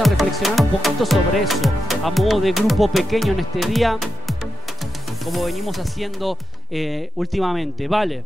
a reflexionar un poquito sobre eso, a modo de grupo pequeño en este día, como venimos haciendo eh, últimamente, ¿vale?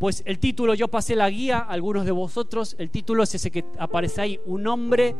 Pues el título, yo pasé la guía, algunos de vosotros, el título es ese que aparece ahí, un hombre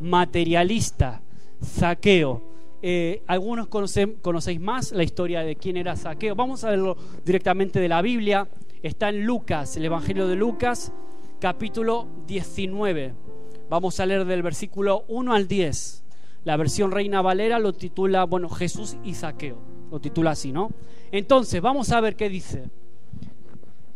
materialista, saqueo. Eh, algunos conocéis más la historia de quién era saqueo. Vamos a verlo directamente de la Biblia. Está en Lucas, el Evangelio de Lucas, capítulo 19. Vamos a leer del versículo 1 al 10. La versión Reina Valera lo titula, bueno, Jesús y Saqueo. Lo titula así, ¿no? Entonces, vamos a ver qué dice.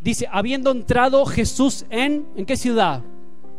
Dice, habiendo entrado Jesús en, ¿en qué ciudad?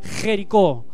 Jericó.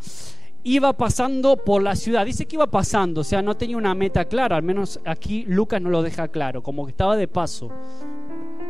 Iba pasando por la ciudad. Dice que iba pasando, o sea, no tenía una meta clara. Al menos aquí Lucas no lo deja claro, como que estaba de paso.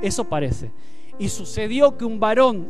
Eso parece. Y sucedió que un varón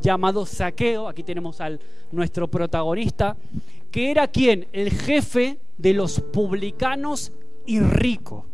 llamado Saqueo, aquí tenemos al nuestro protagonista, que era quien? El jefe de los publicanos y rico.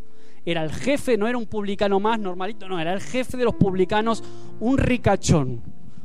Era el jefe, no era un publicano más normalito, no, era el jefe de los publicanos, un ricachón.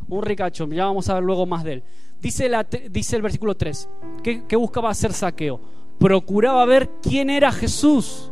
Un ricachón, ya vamos a ver luego más de él. Dice, el versículo 3, que buscaba hacer saqueo? Procuraba ver quién era Jesús,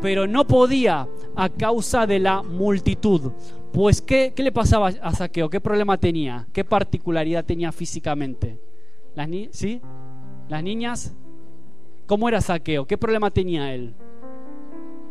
pero no podía a causa de la multitud, pues, ¿qué, le pasaba a Saqueo? ¿Qué problema tenía? ¿Qué particularidad tenía físicamente? ¿Las, ¿Sí? ¿Las niñas? ¿Cómo era Saqueo? ¿Qué problema tenía él?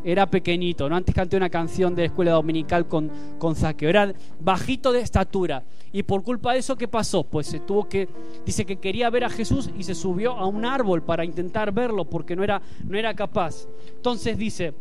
Era pequeñito, ¿no? Antes canté una canción de la escuela dominical con, con Saqueo. Era bajito de estatura. Y por culpa de eso, ¿qué pasó? Pues se tuvo que. Dice que quería ver a Jesús y se subió a un árbol para intentar verlo porque no era, no era capaz. Entonces dice,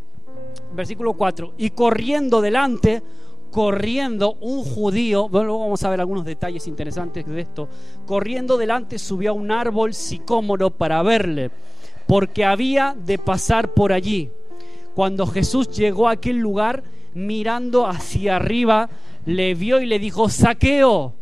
versículo 4, y corriendo delante corriendo un judío, luego vamos a ver algunos detalles interesantes de esto, corriendo delante subió a un árbol sicómoro para verle, porque había de pasar por allí. Cuando Jesús llegó a aquel lugar, mirando hacia arriba, le vio y le dijo, saqueo,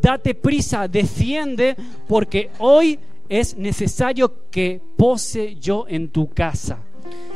date prisa, desciende, porque hoy es necesario que pose yo en tu casa.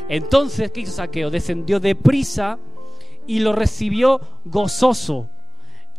Entonces, ¿qué hizo Saqueo? Descendió de prisa y lo recibió gozoso.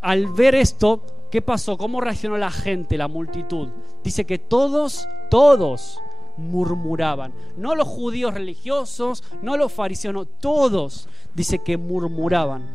Al ver esto, ¿qué pasó? ¿Cómo reaccionó la gente, la multitud? Dice que todos, todos murmuraban. No los judíos religiosos, no los fariseos, todos, dice que murmuraban.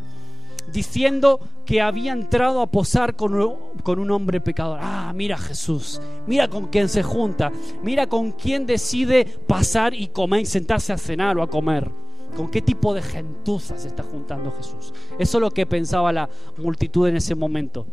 Diciendo que había entrado a posar con un, hombre pecador. Ah, mira Jesús, mira con quién se junta, mira con quién decide pasar y comer y sentarse a cenar o a comer. ¿Con qué tipo de gentuza se está juntando Jesús? Eso es lo que pensaba la multitud en ese momento.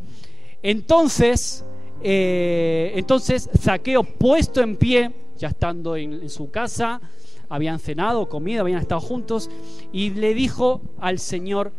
Entonces, eh, entonces Saqueo puesto en pie, ya estando en, su casa, habían cenado, comido, habían estado juntos, y le dijo al Señor,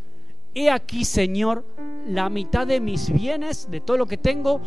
he aquí Señor, la mitad de mis bienes, de todo lo que tengo,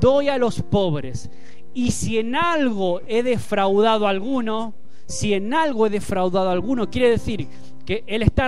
doy a los pobres. Y si en algo he defraudado a alguno, si en algo he defraudado a alguno, quiere decir que él está,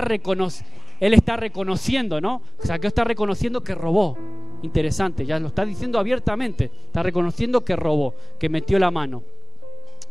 él está reconociendo, ¿no? O sea, que está reconociendo que robó. Interesante, ya lo está diciendo abiertamente. Está reconociendo que robó, que metió la mano.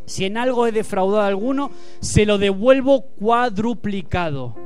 Si en algo he defraudado a alguno, se lo devuelvo cuadruplicado.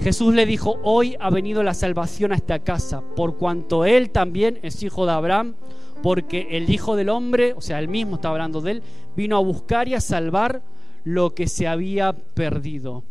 Jesús le dijo, hoy ha venido la salvación a esta casa, por cuanto él también es hijo de Abraham, porque el Hijo del Hombre, o sea, él mismo está hablando de él, vino a buscar y a salvar lo que se había perdido.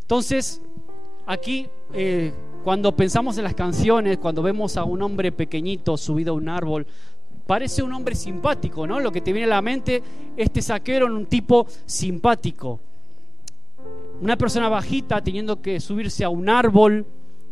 Entonces, aquí, eh, cuando pensamos en las canciones, cuando vemos a un hombre pequeñito subido a un árbol, parece un hombre simpático, ¿no? Lo que te viene a la mente, este saquero un tipo simpático. Una persona bajita teniendo que subirse a un árbol,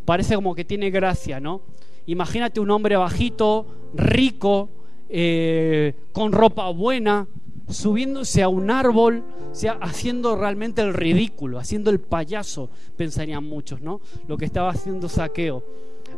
parece como que tiene gracia, ¿no? Imagínate un hombre bajito, rico, eh, con ropa buena, subiéndose a un árbol, o sea, haciendo realmente el ridículo, haciendo el payaso, pensarían muchos, ¿no? Lo que estaba haciendo Saqueo.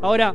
Ahora,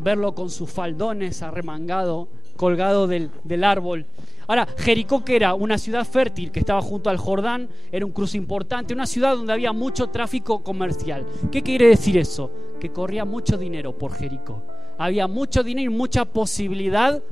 verlo con sus faldones arremangado, colgado del, del árbol. Ahora, Jericó, que era una ciudad fértil que estaba junto al Jordán, era un cruce importante, una ciudad donde había mucho tráfico comercial. ¿Qué quiere decir eso? Que corría mucho dinero por Jericó. Había mucho dinero y mucha posibilidad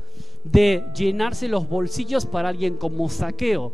de llenarse los bolsillos para alguien como Saqueo.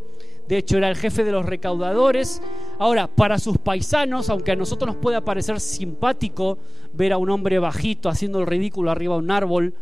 De hecho, era el jefe de los recaudadores. Ahora, para sus paisanos, aunque a nosotros nos puede parecer simpático ver a un hombre bajito haciendo el ridículo arriba de un árbol,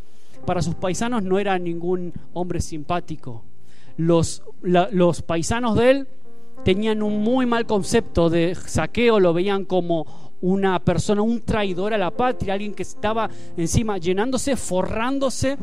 para sus paisanos no era ningún hombre simpático. los, los paisanos de él tenían un muy mal concepto de saqueo, lo veían como una persona, un traidor a la patria, alguien que estaba encima llenándose, forrándose,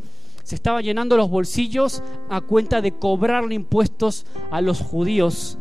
se estaba llenando los bolsillos a cuenta de cobrarle impuestos a los judíos.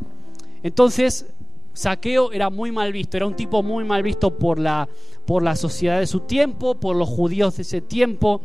Entonces, Saqueo era muy mal visto, era un tipo muy mal visto por la, por la sociedad de su tiempo, por los judíos de ese tiempo.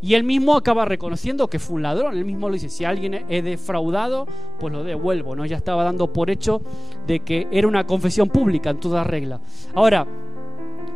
Y él mismo acaba reconociendo que fue un ladrón. Él mismo lo dice, si alguien he defraudado, pues lo devuelvo. ¿no? Ya estaba dando por hecho de que era una confesión pública en toda regla. Ahora,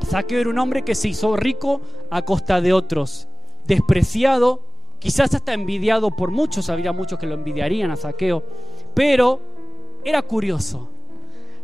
Zaqueo era un hombre que se hizo rico a costa de otros, despreciado, quizás hasta envidiado por muchos, habría muchos que lo envidiarían a Zaqueo, pero era curioso.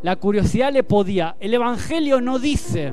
La curiosidad le podía. El Evangelio no dice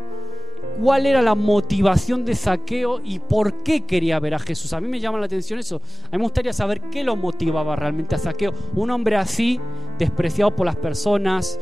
cuál era la motivación de saqueo y por qué quería ver a Jesús. A mí me llama la atención eso. A mí me gustaría saber qué lo motivaba realmente a saqueo. Un hombre así, despreciado por las personas,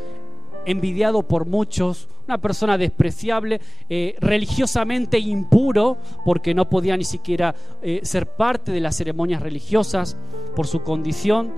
envidiado por muchos, una persona despreciable, eh, religiosamente impuro, porque no podía ni siquiera eh, ser parte de las ceremonias religiosas por su condición.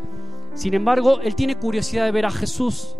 Sin embargo, él tiene curiosidad de ver a Jesús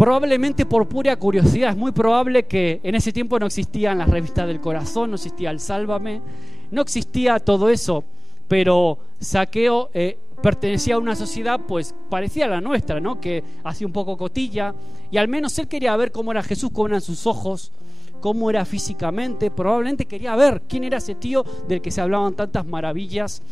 probablemente por pura curiosidad. Es muy probable que en ese tiempo no existían las revistas del corazón, no existía el Sálvame, no existía todo eso, pero Saqueo eh, pertenecía a una sociedad pues parecía la nuestra, ¿no? Que hacía un poco cotilla y al menos él quería ver cómo era Jesús, cómo eran sus ojos, cómo era físicamente, probablemente quería ver quién era ese tío del que se hablaban tantas maravillas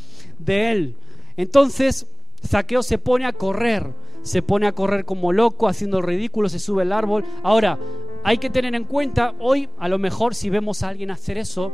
de él. Entonces, Saqueo se pone a correr se pone a correr como loco, haciendo ridículo, se sube al árbol. Ahora, hay que tener en cuenta, hoy a lo mejor si vemos a alguien hacer eso,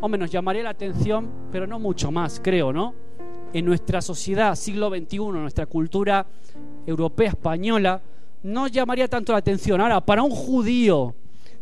hombre, nos llamaría la atención, pero no mucho más, creo, ¿no? En nuestra sociedad, siglo XXI, nuestra cultura europea, española, no llamaría tanto la atención. Ahora, para un judío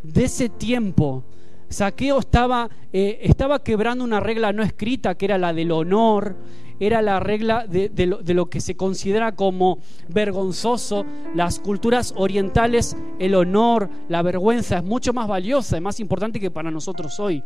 de ese tiempo, Saqueo estaba, eh, estaba quebrando una regla no escrita, que era la del honor, era la regla de, lo, que se considera como vergonzoso. Las culturas orientales, el honor, la vergüenza es mucho más valiosa y más importante que para nosotros hoy.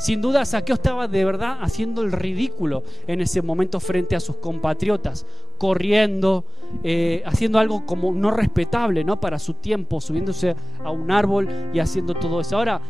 Sin duda, Saqueo estaba de verdad haciendo el ridículo en ese momento frente a sus compatriotas, corriendo, eh, haciendo algo como no respetable ¿no? para su tiempo, subiéndose a un árbol y haciendo todo eso. Ahora,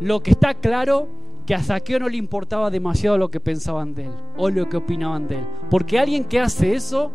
lo que está claro que a Saqueo no le importaba demasiado lo que pensaban de él o lo que opinaban de él. Porque alguien que hace eso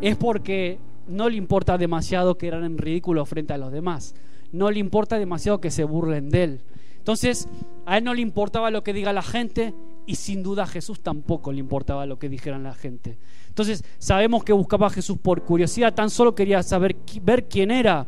es porque no le importa demasiado que eran en ridículo frente a los demás. No le importa demasiado que se burlen de él. Entonces, a él no le importaba lo que diga la gente y sin duda a Jesús tampoco le importaba lo que dijeran la gente. Entonces, sabemos que buscaba a Jesús por curiosidad, tan solo quería saber ver quién era.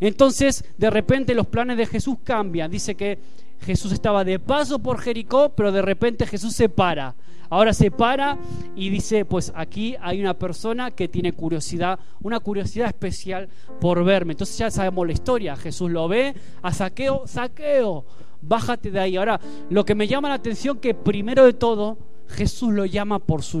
Entonces, de repente los planes de Jesús cambian. Dice que Jesús estaba de paso por Jericó, pero de repente Jesús se para. Ahora se para y dice, pues aquí hay una persona que tiene curiosidad, una curiosidad especial por verme. Entonces ya sabemos la historia. Jesús lo ve a Saqueo, Saqueo, bájate de ahí. Ahora, lo que me llama la atención que primero de todo, Jesús lo llama por su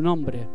nombre.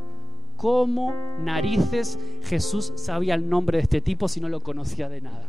¿Cómo narices Jesús sabía el nombre de este tipo si no lo conocía de nada?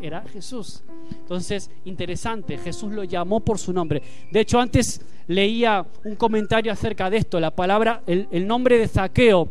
Era Jesús. Entonces, interesante, Jesús lo llamó por su nombre. De hecho, antes leía un comentario acerca de esto. La palabra, el, nombre de Zaqueo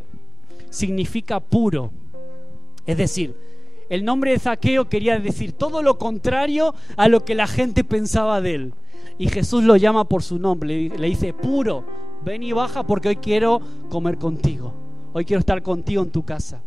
significa puro. Es decir, el nombre de Zaqueo quería decir todo lo contrario a lo que la gente pensaba de él. Y Jesús lo llama por su nombre, le dice, puro, ven y baja porque hoy quiero comer contigo, hoy quiero estar contigo en tu casa.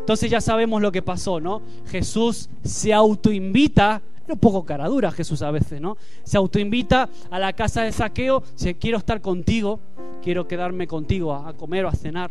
Entonces ya sabemos lo que pasó, ¿no? Jesús se autoinvita era un poco cara dura Jesús a veces, ¿no? Se autoinvita a la casa de saqueo, dice, quiero estar contigo, quiero quedarme contigo a, comer o a cenar.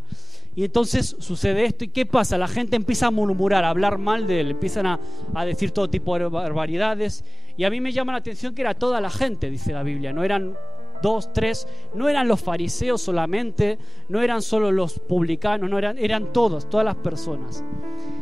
Y entonces sucede esto. ¿Y qué pasa? La gente empieza a murmurar, a hablar mal de él, empiezan a, a, decir todo tipo de barbaridades. Y a mí me llama la atención que era toda la gente, dice la Biblia. No eran dos, tres, no eran los fariseos solamente, no eran solo los publicanos, no eran, eran todos, todas las personas.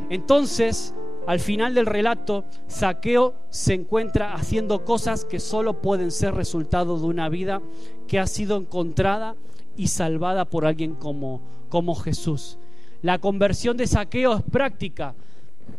Entonces, al final del relato, Saqueo se encuentra haciendo cosas que solo pueden ser resultado de una vida que ha sido encontrada y salvada por alguien como, como Jesús. La conversión de Saqueo es práctica.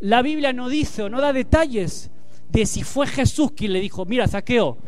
La Biblia no dice o no da detalles de si fue Jesús quien le dijo, mira, Saqueo,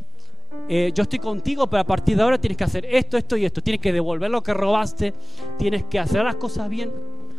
eh, yo estoy contigo, pero a partir de ahora tienes que hacer esto, esto y esto. Tienes que devolver lo que robaste, tienes que hacer las cosas bien.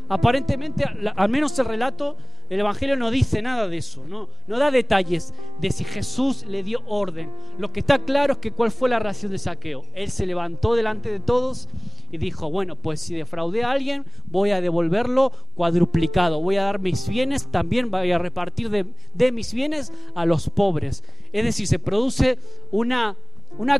Aparentemente, al menos el relato, el Evangelio no dice nada de eso, no, no da detalles de si Jesús le dio orden. Lo que está claro es que cuál fue la reacción de saqueo. Él se levantó delante de todos y dijo, bueno, pues si defraudé a alguien, voy a devolverlo cuadruplicado, voy a dar mis bienes, también voy a repartir de, mis bienes a los pobres. Es decir, se produce una, una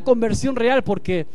conversión real porque...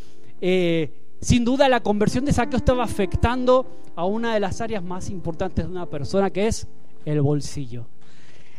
Eh, sin duda la conversión de saqueo estaba afectando a una de las áreas más importantes de una persona, que es el bolsillo.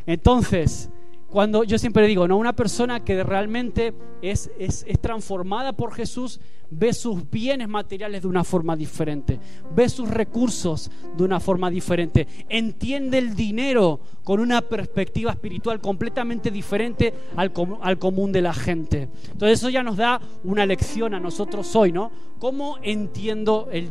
Entonces, cuando yo siempre digo, ¿no? una persona que realmente es, es, transformada por Jesús ve sus bienes materiales de una forma diferente, ve sus recursos de una forma diferente, entiende el dinero con una perspectiva espiritual completamente diferente al, al común de la gente. Entonces eso ya nos da una lección a nosotros hoy, ¿no? ¿Cómo entiendo el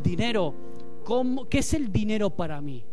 dinero? ¿Cómo, ¿Qué es el dinero para mí?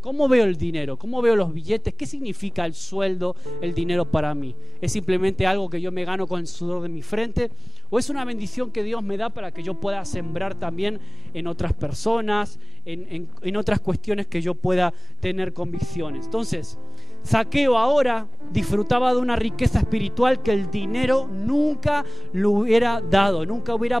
¿Cómo veo el dinero? ¿Cómo veo los billetes? ¿Qué significa el sueldo, el dinero para mí? ¿Es simplemente algo que yo me gano con el sudor de mi frente? ¿O es una bendición que Dios me da para que yo pueda sembrar también en otras personas, en, en otras cuestiones que yo pueda tener convicciones? Entonces, Saqueo ahora disfrutaba de una riqueza espiritual que el dinero nunca le hubiera dado, nunca hubiera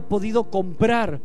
podido comprar.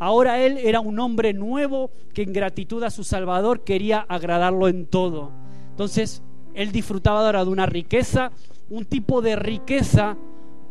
Ahora él era un hombre nuevo que en gratitud a su Salvador quería agradarlo en todo. Entonces, él disfrutaba ahora de una riqueza, un tipo de riqueza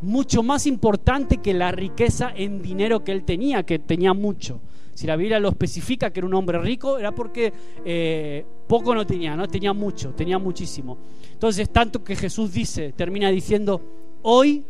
mucho más importante que la riqueza en dinero que él tenía, que tenía mucho. Si la Biblia lo especifica que era un hombre rico, era porque eh, poco no tenía, no tenía mucho, tenía muchísimo. Entonces, tanto que Jesús dice, termina diciendo, hoy,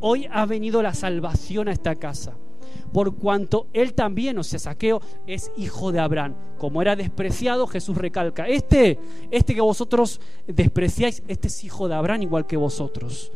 hoy ha venido la salvación a esta casa por cuanto él también, o sea, Saqueo, es hijo de Abraham. Como era despreciado, Jesús recalca, este, este que vosotros despreciáis, este es hijo de Abraham igual que vosotros.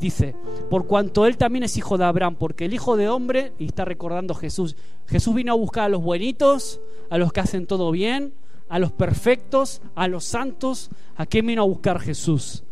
Dice, por cuanto él también es hijo de Abraham, porque el hijo de hombre, y está recordando Jesús, Jesús vino a buscar a los buenitos, a los que hacen todo bien, a los perfectos, a los santos. ¿A quién vino a buscar Jesús?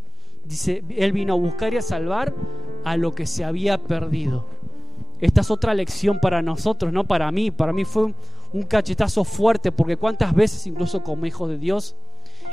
Dice, él vino a buscar y a salvar a lo que se había perdido. Esta es otra lección para nosotros, no para mí. Para mí fue un, cachetazo fuerte, porque cuántas veces, incluso como hijos de Dios,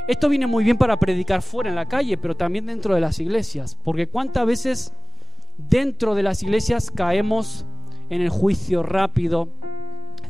esto viene muy bien para predicar fuera en la calle, pero también dentro de las iglesias. Porque cuántas veces dentro de las iglesias caemos en el juicio rápido,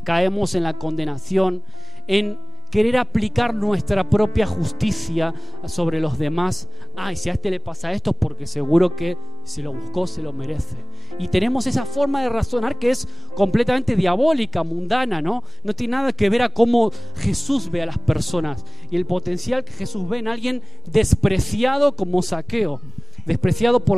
caemos en la condenación, en querer aplicar nuestra propia justicia sobre los demás. Ay, si a este le pasa esto es porque seguro que si lo buscó se lo merece. Y tenemos esa forma de razonar que es completamente diabólica, mundana, ¿no? No tiene nada que ver a cómo Jesús ve a las personas y el potencial que Jesús ve en alguien despreciado como saqueo, despreciado por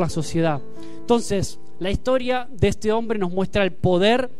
la sociedad. Entonces, la historia de este hombre nos muestra el poder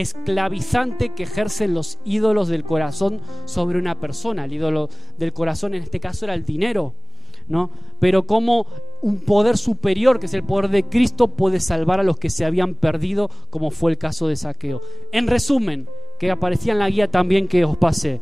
esclavizante que ejercen los ídolos del corazón sobre una persona. El ídolo del corazón en este caso era el dinero, ¿no? Pero como un poder superior, que es el poder de Cristo, puede salvar a los que se habían perdido, como fue el caso de Saqueo. En resumen, que aparecía en la guía también que os pasé,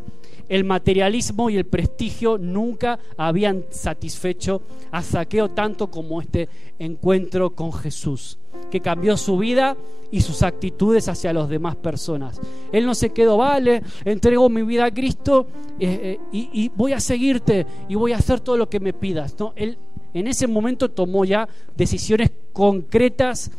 el materialismo y el prestigio nunca habían satisfecho a Saqueo tanto como este encuentro con Jesús, que cambió su vida y sus actitudes hacia las demás personas. Él no se quedó, vale, entrego mi vida a Cristo eh, eh, y, voy a seguirte y voy a hacer todo lo que me pidas. ¿no? Él en ese momento tomó ya decisiones concretas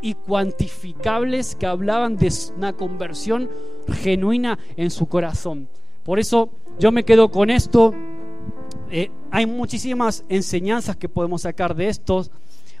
y cuantificables que hablaban de una conversión genuina en su corazón. Por eso yo me quedo con esto. Eh, hay muchísimas enseñanzas que podemos sacar de estos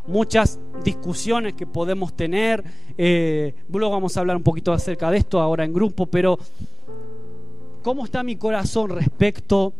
muchas discusiones que podemos tener. Eh, luego vamos a hablar un poquito acerca de esto ahora en grupo, pero ¿cómo está mi corazón respecto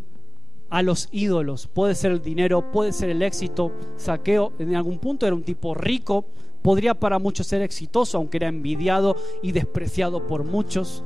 a los ídolos? Puede ser el dinero, puede ser el éxito. Saqueo en algún punto era un tipo rico, podría para muchos ser exitoso, aunque era envidiado y despreciado por muchos.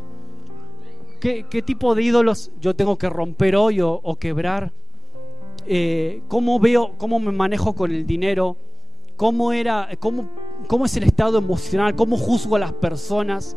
¿Qué, tipo de ídolos yo tengo que romper hoy o, quebrar? Eh, ¿Cómo veo, cómo me manejo con el dinero? Cómo, era, cómo, cómo es el estado emocional, cómo juzgo a las personas,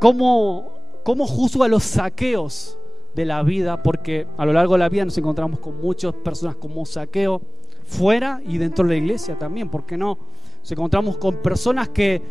cómo, cómo juzgo a los saqueos de la vida, porque a lo largo de la vida nos encontramos con muchas personas como saqueo fuera y dentro de la iglesia también, ¿por qué no? Nos encontramos con personas que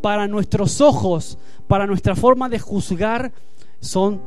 para nuestros ojos, para nuestra forma de juzgar, son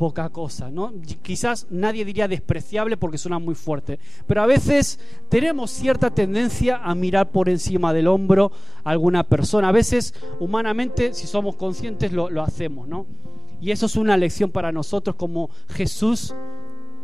poca cosa, ¿no? Quizás nadie diría despreciable porque suena muy fuerte, pero a veces tenemos cierta tendencia a mirar por encima del hombro a alguna persona. A veces, humanamente, si somos conscientes, lo, lo hacemos, ¿no? Y eso es una lección para nosotros como Jesús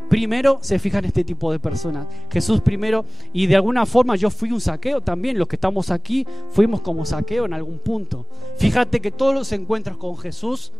primero se fija en este tipo de personas. Jesús primero, y de alguna forma yo fui un saqueo también, los que estamos aquí fuimos como saqueo en algún punto. Fíjate que todos los encuentros con Jesús,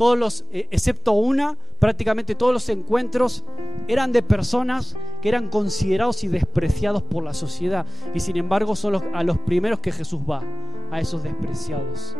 todos los, eh, excepto una, prácticamente todos los encuentros eran de personas que eran considerados y despreciados por la sociedad. Y sin embargo son a los primeros que Jesús va, a esos despreciados.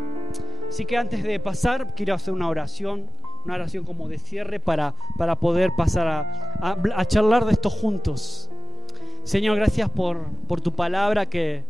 Así que antes de pasar, quiero hacer una oración una oración como de cierre para, para poder pasar a, a, charlar de esto juntos. Señor, gracias por, por tu palabra que,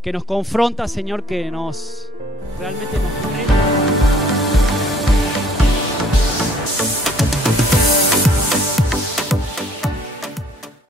que nos confronta, Señor, que nos realmente nos